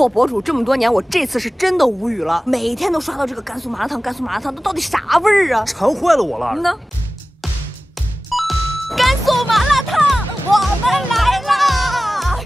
做博主这么多年，我这次是真的无语了，每天都刷到这个甘肃麻辣烫，甘肃麻辣烫，它到底啥味儿啊？馋坏了我了。呢？甘肃麻辣烫，我们来啦！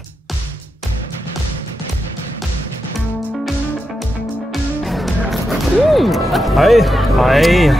哎哎呀？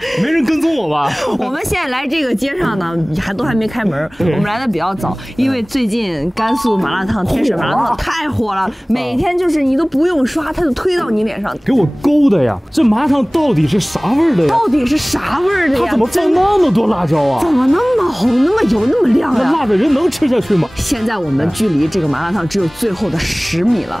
没人跟踪我吧？我们现在来这个街上呢，还都还没开门，我们来的比较早，因为最近甘肃麻辣烫、天水麻辣烫太火了，每天就是你都不用刷，它就推到你脸上，给我勾的呀！这麻辣烫到底是啥味儿的呀？到底是啥味儿的呀？它怎么放那么多辣椒啊？怎么那么红、那么油、那么亮呀？那辣的人能吃下去吗？现在我们距离这个麻辣烫只有最后的十米了，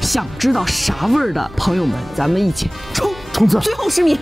想知道啥味儿的朋友们，咱们一起冲！冲刺！最后十米，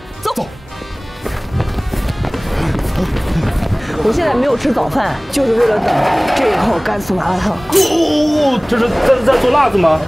我现在没有吃早饭，就是为了等这一口甘肃麻辣烫，哦，这是在在做辣子吗？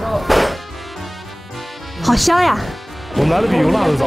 好香呀！我们来的比油辣子早，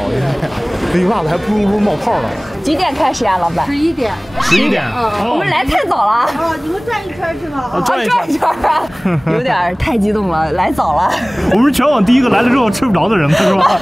这油辣子还咕噜噜冒泡呢。几点开始呀，老板？十一点，十一点，我们来太早了。啊，你们转一圈是吧？啊转一转一圈。圈啊，有点太激动了，来早了。我们是全网第一个来了之后吃不着的人，是吧？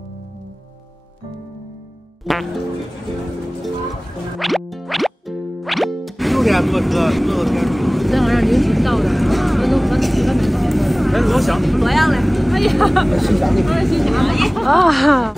坐车，坐到天水。正好让临时到的，那都和几个门哎，罗翔，多样嘞。哎呀，心想啊，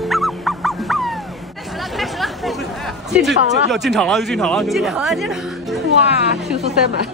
进场了，要进场了，要进场了，进场了，进场。哇，迅速塞满。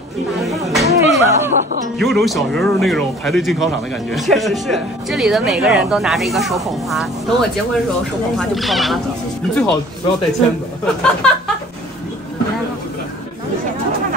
有种小学时候那种排队进考场的感觉。确实是，这里的每个人都拿着一个手捧花，等我结婚的时候，手捧花就泡麻辣烫。你最好不要带签子。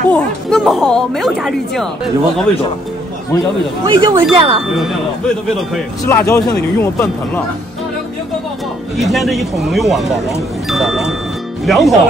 哇，那么好，没有加滤镜，你闻个味道，闻一下味道。我已经闻见了。闻见了味道味道可以，这辣椒现在已经用了半盆了。一天这一桶能用完吧？两桶。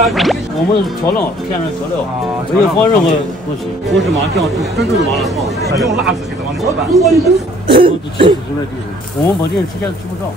我们是调料，天然调料啊没有放任何东西，不是麻酱，是真正的麻辣烫。用辣子给它往里拌。我们本地人吃现在吃不上。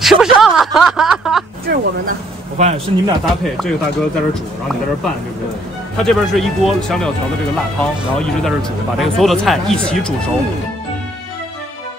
吃不上啊。这是我们的，我发现是你们俩搭配，这个大哥在这煮，然后你在这拌，对不对？他这边是一锅香料调的这个辣汤，然后一直在这煮，把这个所有的菜一起煮熟。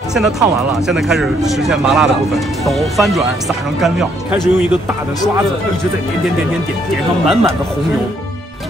现在烫完了，现在开始实现麻辣的部分，抖翻转，撒上干料，开始用一个大的刷子一直在点点点点点，点上满满的红油，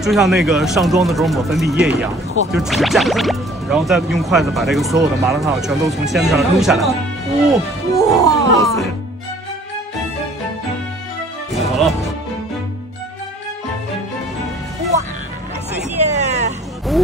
就像那个上妆的时候抹粉底液一样，就只是蘸，然后再用筷子把这个所有的麻辣烫全都从签子上撸下来。哇，哇，好了，谢谢。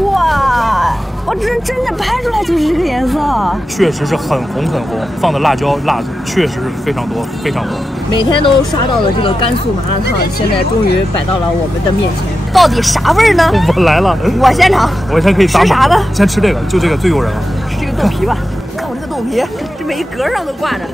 哇，我真真的拍出来就是这个颜色。确实是很红很红，放的辣椒辣子确实是非常多非常多。每天都刷到的这个甘肃麻辣烫，现在终于摆到了我们的面前，到底啥味儿呢？我来了，我先尝，我先可以吃啥呢先吃这个，就这个最诱人了。吃这个豆皮吧。看我这个豆皮，这每一格上都挂着。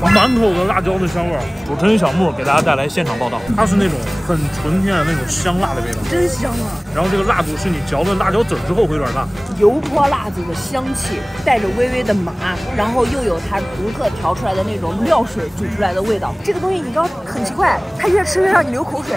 满口的辣椒的香味儿。主持人小木给大家带来现场报道，它是那种很纯天然的那种香辣的味道，真香啊！然后这个辣度是你嚼了辣椒籽儿之后会有点辣，油泼辣子的香气，带着微微的麻，然后又有它独特调出来的那种料水煮出来的味道。这个东西你知道很奇怪，它越吃越让你流口水。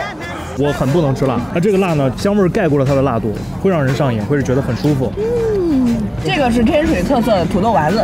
我很不能吃辣，那这个辣呢，香味儿盖过了它的辣度，会让人上瘾，会是觉得很舒服。嗯这个是天水特色的土豆丸子。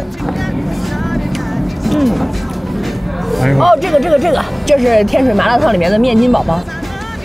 哎呦，哦，这个这个这个，这是天水麻辣烫里面的面筋宝宝。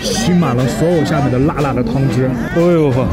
吸满了所有下面的辣辣的汤汁。哎呦呵，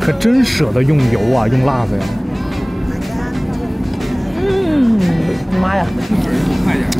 可真舍得用油啊，用辣子呀。嗯妈呀！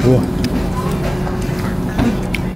哇，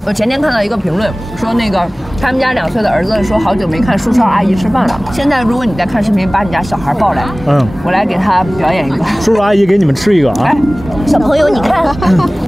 我前天看到一个评论，说那个他们家两岁的儿子说好久没看叔叔阿姨吃饭了。现在如果你在看视频，把你家小孩抱来，嗯，我来给他表演一个。叔叔阿姨给你们吃一个啊哎，，小朋友，你看，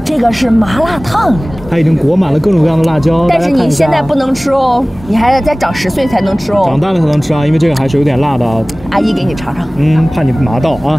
这个是麻辣烫，它已经裹满了各种各样的辣椒，但是你现在不能吃哦，你还得再长十岁才能吃哦长。大了才能吃啊，因为这个还是有点辣的啊。阿姨给你尝尝，嗯，怕你麻到啊。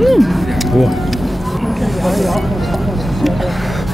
嗯，哇，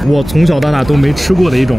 我从小到大都没吃过的一种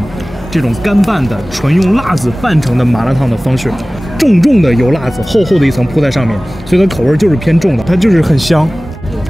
这种干拌的纯用辣子拌成的麻辣烫的方式，重重的油辣子，厚厚的一层铺在上面，所以它口味就是偏重的，它就是很香。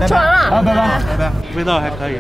吃完了。啊，拜拜，拜拜。味道还可以。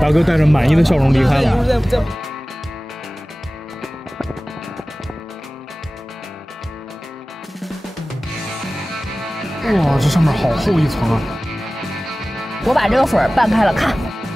大哥带着满意的笑容离开了。哇，这上面好厚一层啊！我把这个粉儿拌开了，看。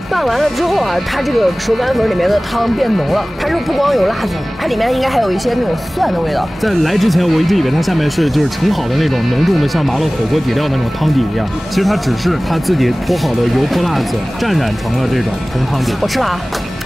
拌完了之后啊，它这个手擀粉里面的汤变浓了。它是不光有辣子，它里面应该还有一些那种蒜的味道。在来之前，我一直以为它下面是就是盛好的那种浓重的像麻辣火锅底料那种汤底一样，其实它只是它自己泼好的油泼辣子蘸染成了这种红汤底。我吃了啊，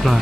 来，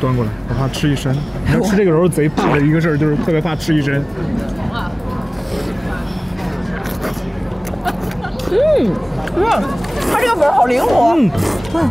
端过来，我怕吃一身。你要吃这个时候贼怕的一个事儿就是特别怕吃一身。嗯，嗯它这个粉好灵活。嗯，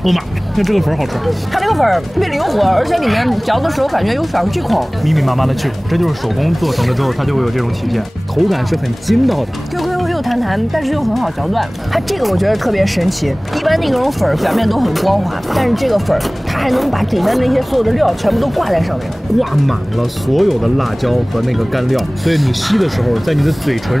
我妈，那这个粉儿好吃，它这个粉儿特别灵活，而且里面嚼的时候感觉有小气孔，密密麻麻的气孔，这就是手工做成的之后，它就会有这种体现，口感是很筋道的。Q Q 又弹弹，但是又很好嚼断。它这个我觉得特别神奇，一般那种粉儿表面都很光滑，但是这个粉儿它还能把里面那些所有的料全部都挂在上面。挂满了所有的辣椒和那个干料，所以你吸的时候，在你的嘴唇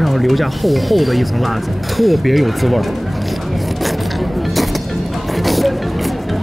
上留下厚厚的一层辣子，特别有滋味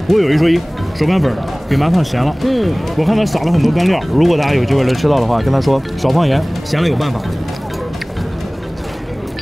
不过有一说一，手擀粉比麻辣烫咸了。嗯，我看他撒了很多干料，如果大家有机会来吃到的话，跟他说少放盐，咸了有办法。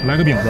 来个饼子。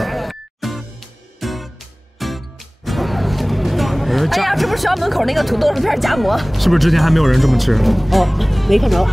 哎呀，这不是学校门口那个土豆片夹馍？是不是之前还没有人这么吃？哦，没看着。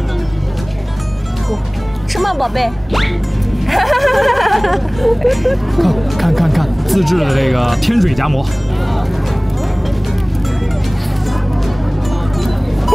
吃吗，宝贝？看看看，自制的这个天水夹馍，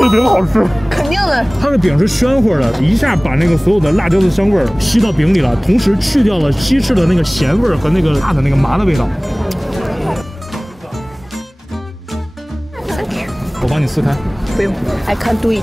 这饼好吃。肯定的。它的饼是暄乎的，一下把那个所有的辣椒的香味儿吸到饼里了，同时去掉了西式的那个咸味儿和那个辣的那个麻的味道。我帮你撕开。不用，I can't do it。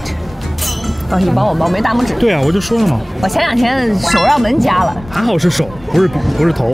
啊，你帮我吧，我没大拇指。对啊，我就说了嘛，我前两天手让门夹了，还好是手，不是不是头。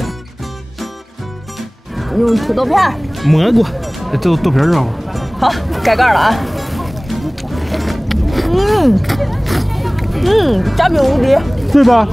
用土豆片。蘑菇，这豆皮儿啊。好，盖盖了啊。嗯，嗯，夹饼无敌。对吧？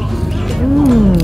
嗯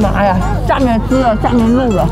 妈呀，下面吃的，下面露的，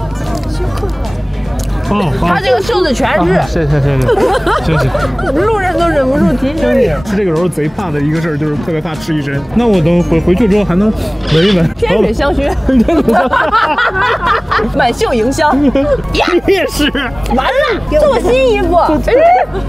哦，它这个袖子全是，谢谢谢谢谢谢。路人都忍不住提醒你。吃这个时候贼怕的一个事儿就是特别怕吃一身。那我等回回去之后还能闻一闻。天水香薰，满袖迎香。你也是。完了，这我新衣服。哎，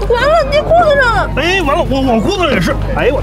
完了，你裤子上了。哎，完了，我我裤子也是。哎呦我，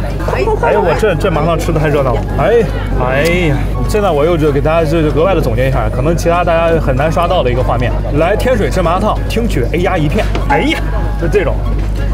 哎呦我这这麻辣烫吃的太热闹了。哎哎呀，现在我又就给大家就就额外的总结一下，可能其他大家很难刷到的一个画面。来天水吃麻辣烫，听取 A 压一片。哎呀，就这种。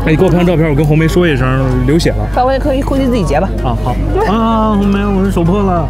哎，你给我拍张照片，我跟红梅说一声，流血了。发微可以估计自己结吧。啊，好啊，红梅，我的手破了。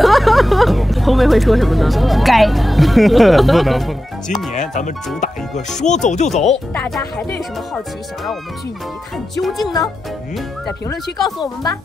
红梅会说什么呢？该。不能不能。今年咱们主打一个说走就走。大家还对什么好奇，想让我们去一探究竟呢？嗯，在评论区告诉我们吧。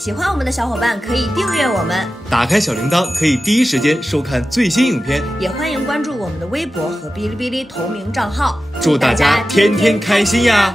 喜欢我们的小伙伴可以订阅我们，打开小铃铛，可以第一时间收看最新影片。也欢迎关注我们的微博和哔哩哔哩同名账号。祝大家天天开心呀！